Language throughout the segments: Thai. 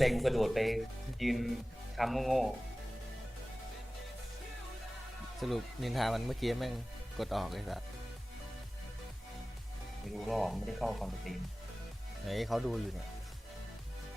เลยกูกระโดดไปยืนคำโง่สรุปนินทามันเมื่อกี้แม่งกดออกไอ้สัสๆไม่รู้หรอกไม่ได้เข้าคอมสตรีมเฮ้ยเขาดูอยู่เนี่ย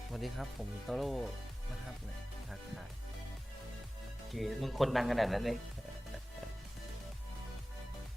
สวัสดีครับผมโตโร่นะครับเนี่ยทักทายโอเคมึงคนดังขนาดนั้นเลย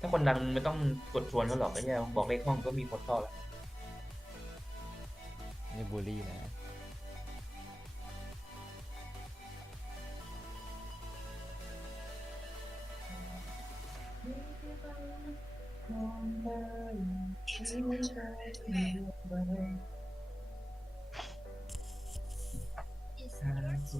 ถ้าคนดังไม่ต้องกดชวนเขาหรอกไอ้เนี่ยบอกเลขห้องก็มีคนเข้าแล้วนี่บูลลี่นะ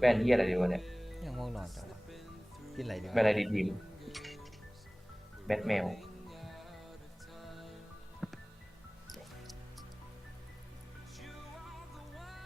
แบรนด์ที่อะไรดีวะเนี่ยยังง่วงนอนจังวะกินอะไรดีแบรนด์วะอะไรดีๆแบทแมว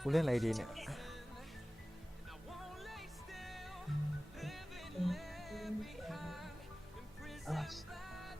กูเล่นอะไรดีเนี่ย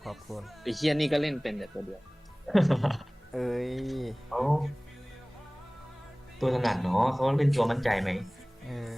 ขอบคุณ ไอ้เฮียนี่ก็เล่นเป็นแต่ตัวเดียวเอ้ยเขาตัวถนัดเนาะเขาเล่นตัวมั่นใจไหมเออ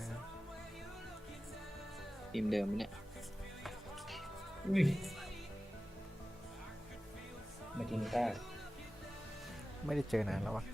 ทีมเดิมไหมเนี่ยอุ้ยมากินก้าไม่ได้เจอนานแล้ววะ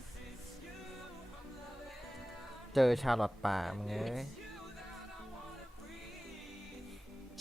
เจอชาลอตป่ามึงเอ้ย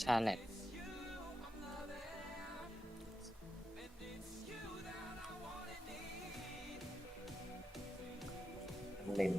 ชาแลตเล่น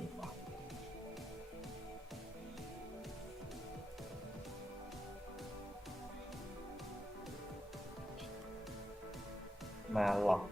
มาหรอก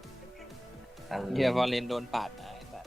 อันเฮียพอเลนโดนปาดนะไอ้สัส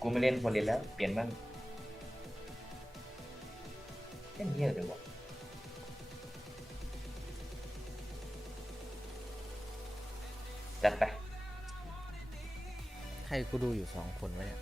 กูไม่เล่นคนเล่นแล้ว เปลี่ยนบ้าง เล่นเฮียเดี๋ยววะจัดไปให้กูดูอยู่สองคนไว้เนี่ย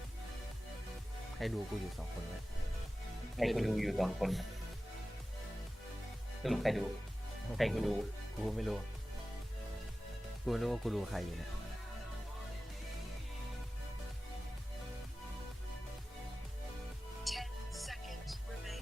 ให้ดูกูอยู่สองคนไว้ให้กูดูอยู่สองคนสรุปใครดู ใครกูดู กูไม่รู้ กูไม่รู้ว่ากูดูใครอยู่เนี่ย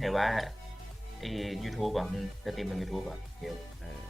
เห็นว่า ไอ้ยูทูบอะมึงสตรีมบนยูทูบอะเดี๋ยวเออ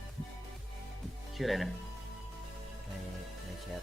ชื่ออะไรนะในในแชท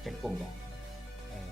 เช็คกลุ่มเหรอเออ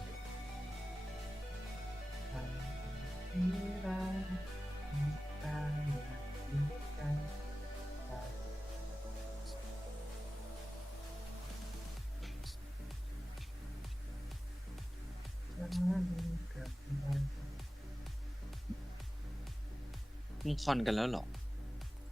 มึงคอนกันแล้วเหรอ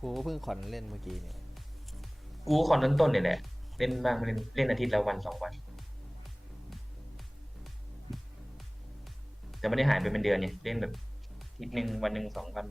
กูก็เพิ่งขอนเล่นเมื่อกี้เนี่ยกูคอนต้นต้นเนี่ยแหละ เล่นบ้างเล่นเล่นอาทิตย์ละวันสองวัน แต่ไม่ได้หายไปเป็นเดือนเนี่ย เล่นแบบอาทิตย์หนึ่งวันหนึ่งสองวัน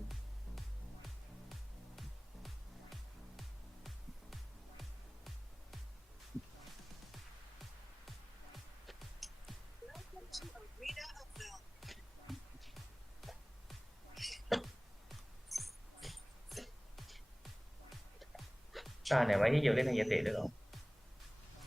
ตาไหนไว้ที่เดียวเล่นไฮยาเตะด้วยเหรอ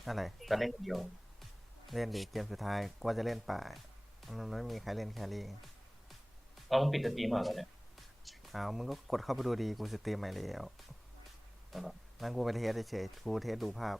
อะไร ตอนเล่นคนเดียว เล่นดิเกมสุดท้ายกูว่าจะเล่นป่า มันไม่มีใครเล่นแครี่เราต้องปิดสตรีมเหรอเนี่ยเอามึงก็กดเข้าไปดูดีกูสตรีมใหม่แล้วเอาเหรอนั่นกูไปเทสเฉยๆกูเทสดูภาพ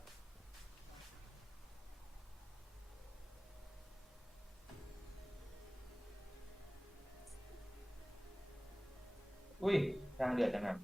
อุ้ยกลางเดือดจังอะ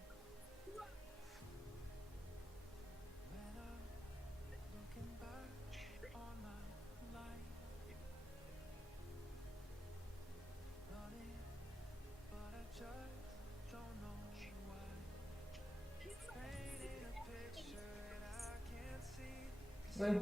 ฮ้ย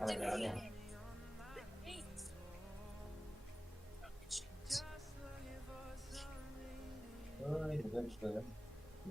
อะไรแล้วเนี่ยเฮ้ยเดี๋ยวเกินเกิน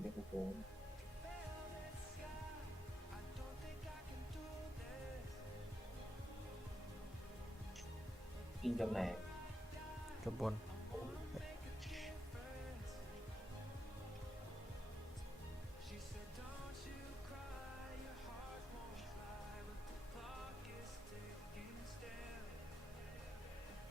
เดี๋ยวเกินกินจบไหนจบบน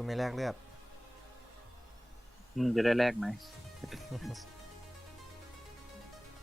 คุณไม่แลกเลือดมึงจะได้แลกไหม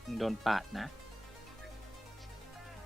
มึงโดนปาดนะ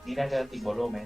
นี่น่าจะติดโบโลไหม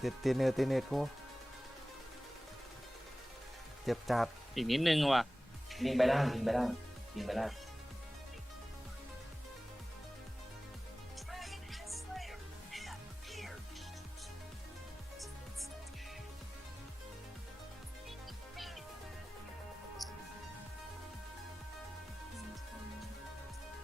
ติดติดเนื้อติดเนื้อกูเจ็บจัดอีกนิดนึงว่ะ ยิงไปด้านยิงไปด้านยิงไปด้าน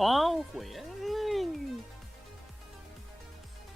อ๋อหวยเอ้ย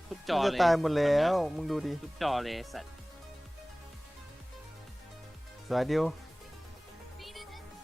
ทุบจอมันเลจะยตายหมดแล้ว มึงดูดิทุบจอเลยสัตว์สวยดิว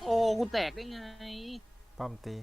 โอ้กูแตกได้ไง ปั้มตี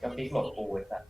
ก็พลิกหลบปูไอ้สัส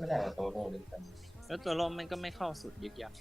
ไม่ได้กับโตโร่เลยสัสแล้วตัวลมมันก็ไม่เข้าสุดยึกยัก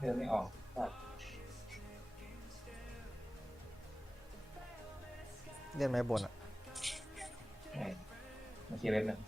เดินไม่ออกสัสเล่นไม้บนอะไหนมาเคลียร์เว็บหนึ่ง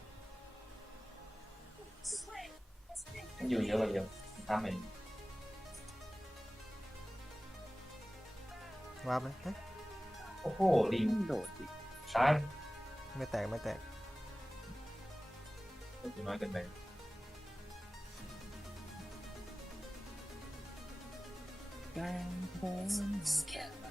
มันอยู่เยอะกว่าเยอะตามเห็นวาร์ปเลยเฮ้ยโอ้โหลิงโดดดิตายไม่แตกไม่แตก ก็คือน้อยเกินไป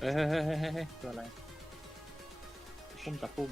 เฮ้ยเฮ้ยเฮ้ยเฮ้ยเฮ้ยตัวอะไรปุ้มกับปุ้ม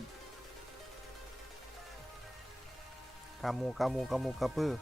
กามูกามูกามูกาปื้อ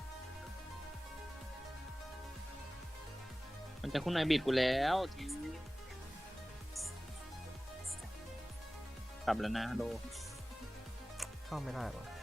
มันจะคุณนายบิดกูแล้วทีกลับแล้วนะฮัลโหลเข้าไม่ได้วะโอ้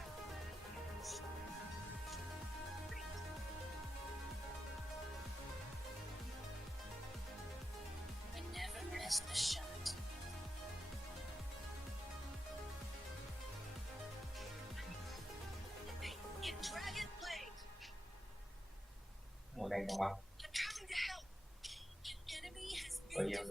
ตัวเดียว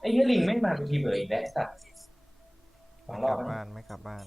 ไอ้เหี้ยลิงไม่มากูทีเบื่ออีกแล้วไอ้สัสสองรกอลับบแล้ว บ้านไม่กลับบ้าน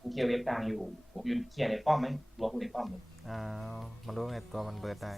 กูเคลียร์เว็บกลางอยู่ ผมอยู่เคลียร์ในป้อมไหมรวมกูในป้อมเลยอ้าวมารู้ไงตัวมันเบิร์ดได้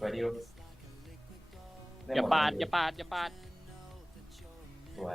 ตัวเดียวอย่าปาดอย่าปาดอย่าปาดสว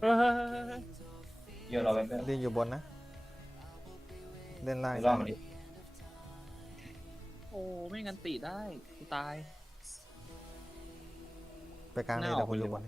เฮ้ยเฮ้ยเฮ้ยเฮ้ยเฮ้ยเดี๋ยวเราเป็นเพื่อนเล่นอยู่บนนะ เล่นล่างรอบมาดิโอ้ไม่งั้นตีได้กูตาย ไปกลางเลยหน้าเดี๋ยวออกคุณอยู่ไปบเลยนวะ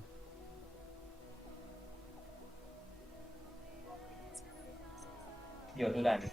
เดี๋ยวดูได้ไหม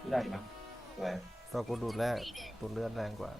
ดูได้อยู่มั้งสวยตัวกูดูดแรกดูดเลือดแรงกว่า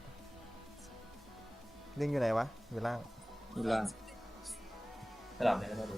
ลิงอยู่ไหนวะ อยู่ล่างอยู่ล่างสลับเลยนะมาดู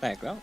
แตกแล้ว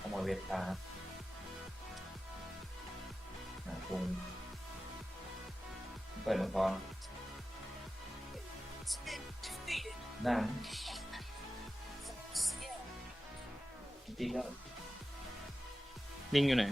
ขโมยเว็บช้าอ่าตรงเปิดมังกรหน้าจริงๆก็ลิงอยู่ไหน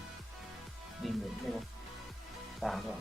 ดิงเหมือนไม่รู้ตามก่อน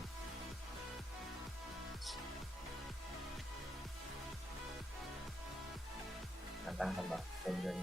อะตั้งคำบัตรเป็นเดือน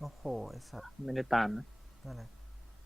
โอ้โห ไอสัตว์ ไม่ได้ตามนะ นั่นแหละ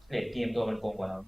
เลดเกมตัวมันโกงกว่าเรา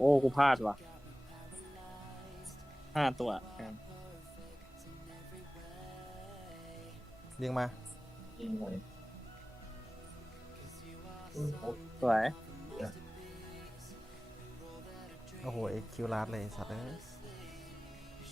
อ้กูพลาดว่ะห้าตัวเรียงมา ยิงหมดเลยอุ้ยโอ้สวยโอ้โห เอ็กคิวลาดเลยไอ้สัตว์เอ้ย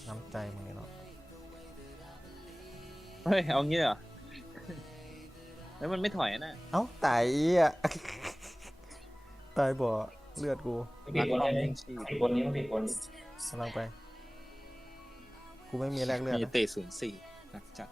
น้ำใจมึงเนี่ยเนาะ เฮ้ยเอางี้เลยเหรอ แล้วมันไม่ถอยนะ เอ้า ตายอีอะ ตายบ่ เลือดกูไม่ผิดคนเลยนะผิดคนนี้ไม่ผิดคนกำลังไป กูไม่มีแลกเลือดมีนะเตะศูนย์สี่นักจัด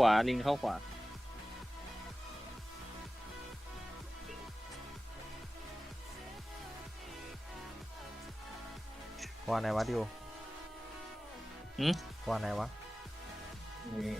ขวา ลิงเข้าขวาว่าไหนวะดิวหืมว่าไหนวะ นี่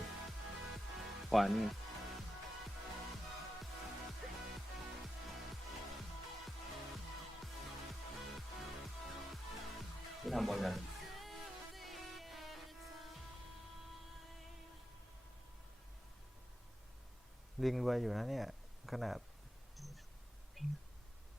ขวานี่ ลิงรวยอยู่นะเนี่ย ขนาด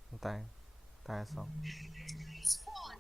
มันตาย ตายสอง Spawn.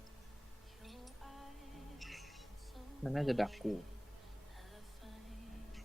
มันน่าจะดักกู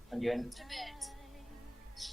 มันเยอะ Ultimate.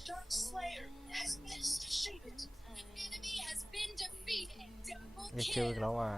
Dark Slayer has been defeated. An enemy has been defeated. Double เอ็กคิว kill. อีกแล้วว่ะ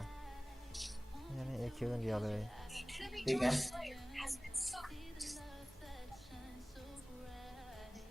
นี่นี่เอ็กคิวอย่างเดียวเลย Enemy Big Dark man. Slayer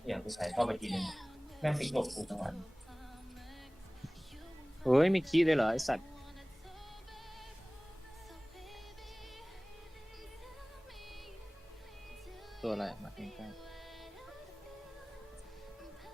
อย่างกูใส่เข้าไปทีนึงแม่งฟิกหลบกูจังหวะเฮ้ยไม่คิดเลยเหรอไอสัตว์ตัวอะไรมาใกล้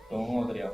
ตัวโง่ตัวเดียว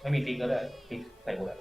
ไม่มีฟิกก็ได้ฟิกใส่กูแล้ว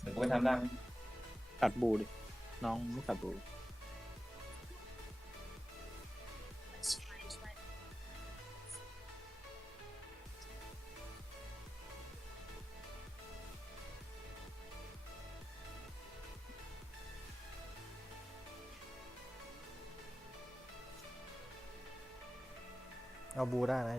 เดี๋ยวกูไปทำร่างๆตัดบูดิ น้องไม่ตั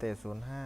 เอาบูได้นะดิวโอ้โหให้จะเตะศูนย์ห้า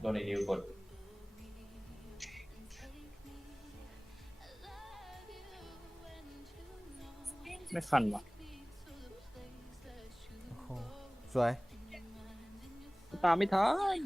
โดนไอ้ดิวกดไม่ฟันว่ะโอ้โหสวย ตามไม่ทัน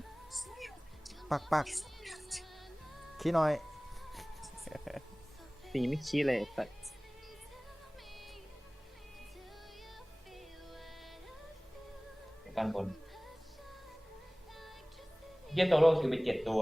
ปักปักขี้น้อย ตีไม่คิดเลยแต่ กันบนเยี่ยนโตโร่คือไปเจ็ดตัว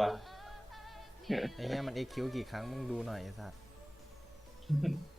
ไอ้เนี้ยมัน EQ กี่ครั้งมึงดูหน่อยไอ้สัตว์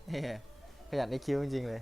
เฮ้ยขยัน EQ จริงๆเลย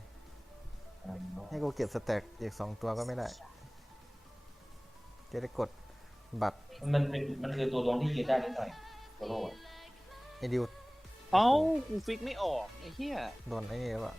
ให้กูเก็บสแต็กอีกสองตัวก็ไม่ได้จะได้กดบัตรมันเป็นมันคือตัวดวงที่ยืนได้นิดหน่อยโตโร่อะไอ้ดิวเอ้ากูฟิกไม่ออกไอ้เหี้ยโดนไอ้นี่หรือเปล่า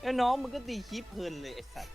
ไอ้น้องมึงก็ตีคลิปเพลินเลยไอ้สัตว์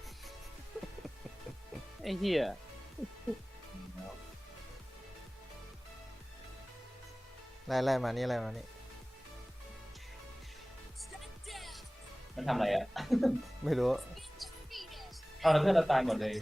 ไอ้เหี้ยไล่ไล่มานี่ไล่มานี่ Stand down. มันทำอะไรอะไม่รู้ Defeated. เอาแล้วเพื่อนเราตายหมดเลย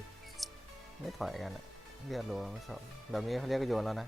ไม่ถอยกันอะเรียกโดนไม่ชอบแบบนี้เขาเรียกก็โยนแล้วนะ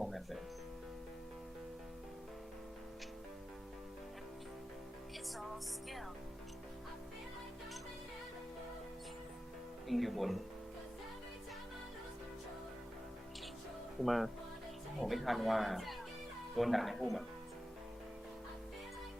มันได้ผมแบบเลย It's all skill. ยิงอยู่บนกูมาผมไม่ทันว่าโดนดักในพุ่มอะ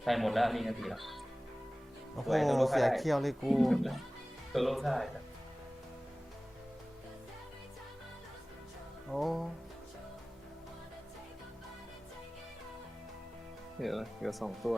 ใส่หมดแล้วนี่นาทีแล้ว โอ้โหสวยตัวรถเสียได้เคี้ยวเลยกู ตัวโลกได้แต่โอ้ เหลือเหลือสองตัว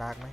ลากไหม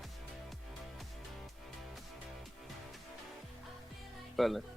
เปิดเลย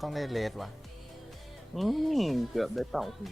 ต้องได้เลสว่ะ อืมเกือบได้เต่าหู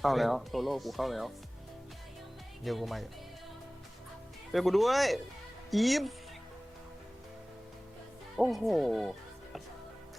เข้าแล้วโซโล่กูเข้าแล้วเดี๋ยวกูมาอยู่เจอกูด้วยทีมโอ้โห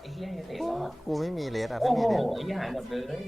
ไอ้เหี้ยยังเตะรอดกูไม่มีเลสอะโอ้ถ้าโหมีเลสไอ้เหี้ยหายหมดเลย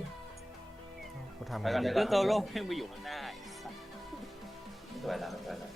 กูทำไปไงก่อนดี เลย แล้วโซโล่แม่งไปอยู่ข้างหน้า ไม่สวยแล้วไม่สวยแล้ว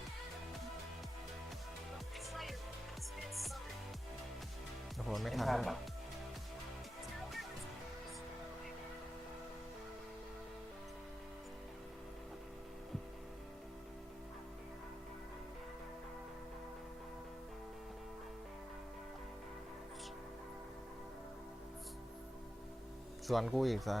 สวนกูอีกซะ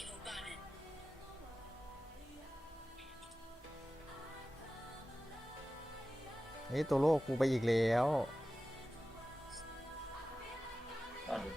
Evil Bonnet. เฮ้ยตัวโลกกูไปอีกแล้วตอนดู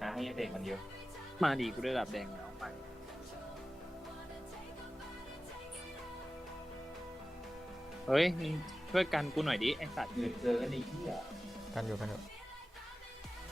หาให้เตะมันเดียวมาดีกูได้ดับแดงแล้วไปเฮ้ยมึง ช่วยกันกูหน่อยดิไอสัตว์หยุดเจอกันอีกที่อะกันอยู่กันอยู่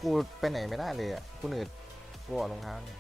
กูไปไหนไม่ได้เลยอะกูหนืดกูออกรองเท้าเนี่ย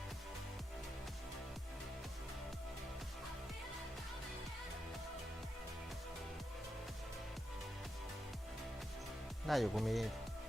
ได้อยู่กูมี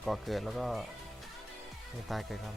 ก่อเกิดแล้วก็มีตายเกิดครับ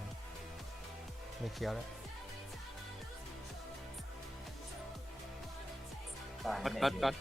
มีเคี้ยวแล้วตายก๊อตไหนก๊อตก๊อต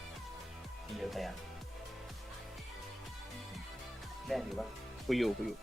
มีเยอะแต่อะ แดงอยู่ปะกูอยู่กูอยู่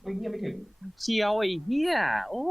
เฮ้ยเหี้ยไม่ถึงเชียวไอ้เหี้ยโอ้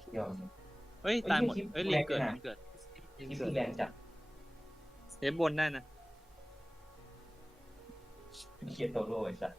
เที่ยวเนี่ยเฮ้ย ตายหมดเฮ้ยเฮ้ลิยงเกิดแรงนะลิงเกิดคลิปที่แรงจัดเซฟบนได้นะเคียโตโร่ไอ้สัส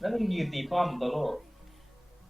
แล้วมึงยืนตีป้อมโตโร่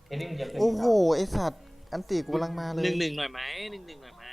เฮ้ยนี่มึงจะเป็นโอ้โหไอสัตว์ อันตีกูกำลังมาเลยหนึ่งหนึ่งหน่อยไหมหนึ่งหนึ่งหน่อยไหม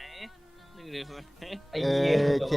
หนึ่งหนึ่งหน่อยไหมไอ้เหี้ยเออโอเค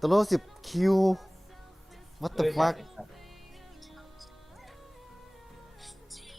ตัวโลสิบคิว what the fuck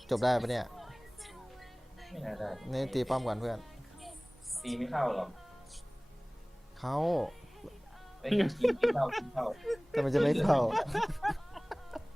จบได้ปะเนี่ยไม่น่าได้นี่ตีป้อมก่อนเพื่อน ตีไม่เข้าหรอกเขาไอ้ยกินเข้ากินเข้าแต่มันจะไม่เข้า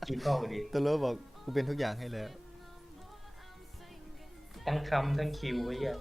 กินเข้าพอดีตัวโลบอกกูเป็นทุกอย่างให้แล้ว ทั้งคำทั้งคิวไว้เหี้ย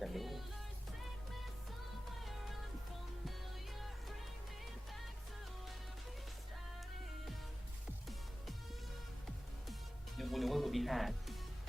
จะรู้นึกว่านึกว่ากูที่ห้า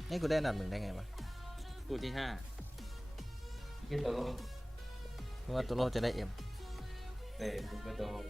นี่กูได้อันดับหนึ่งได้ไงวะกูที่ห้าที่โตโร่นึกว่าตัวโลจะได้เอ็มเออกูก็โดน